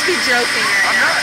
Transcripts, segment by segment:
must be joking right I'm now. not.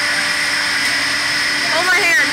Hold my hand.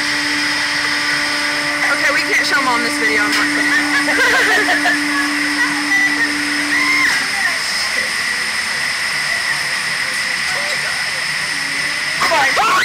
Okay, we can't show mom this video. I'm not kidding. Oh my god!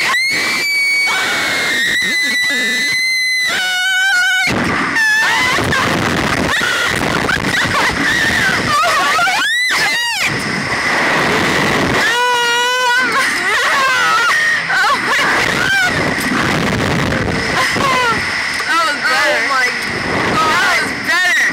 That was better. Oh my god. That was better.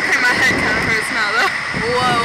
Okay, my head kind of hurts now though. Whoa.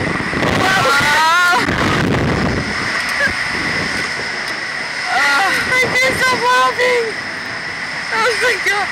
Whoa. Oh, I can't stop. Oh my god.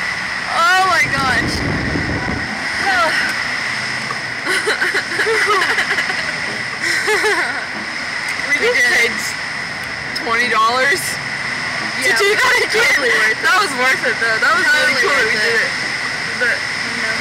Oh my gosh. we just paid twenty dollars to do that again. totally worth it. That was worth it though. That was really cool that we did it. it. But No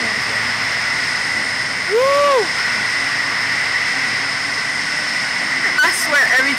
woo!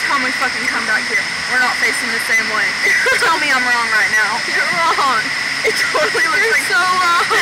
Time we fucking come back here, we're not facing the same way. Tell me I'm wrong right now. You're wrong. It totally looks You're like so wrong.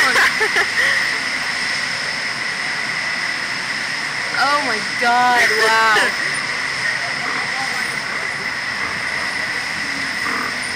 oh my god, wow.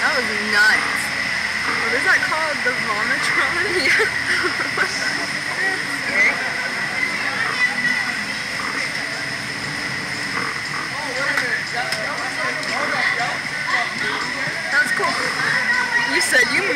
That was nuts. What is that called? The Vomitron? Yeah.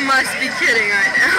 Must be kidding right now.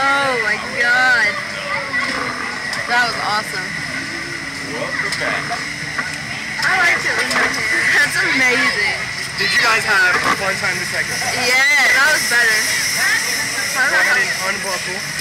oh my god. That was awesome. Welcome back. I liked it with my hair. That's amazing. Did you guys have a fun time the second? Yeah, that was better. Ahead and unbuckle.